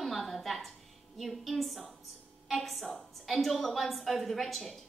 your mother that you insult, exalt, and all at once over the wretched?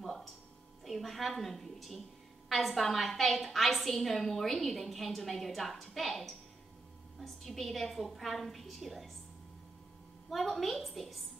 What? That you have no beauty, as by my faith I see no more in you than candle may go dark to bed. Must you be therefore proud and pitiless? Why, what means this?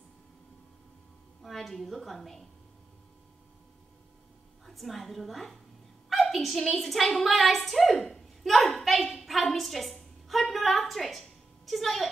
Why do you look on me? What's my little life? I think she means to tangle my eyes too.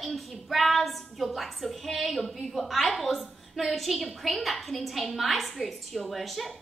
Inky brows, your black silk hair, your bugle eyeballs, nor your cheek of cream that can attain my spirits to your worship.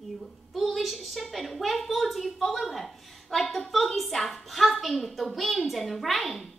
You foolish shepherd, wherefore do you follow her, like the foggy south, puffing with the wind and the rain?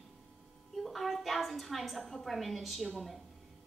You are a thousand times a proper man than she a woman.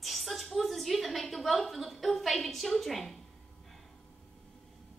Tis such fools as you that make the world full of ill-favoured children.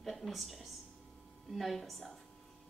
But mistress, know yourself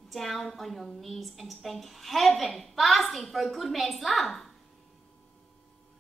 down on your knees and thank heaven, fasting for a good man's love.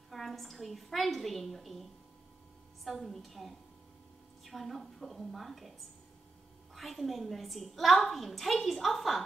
For I must tell you friendly in your ear, seldom you can. You are not for all markets. Cry the man mercy, love him, take his offer.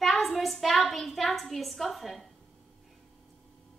Is most foul, being found to be a scoffer.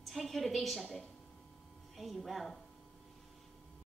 Take her to thee, shepherd. Fare you well.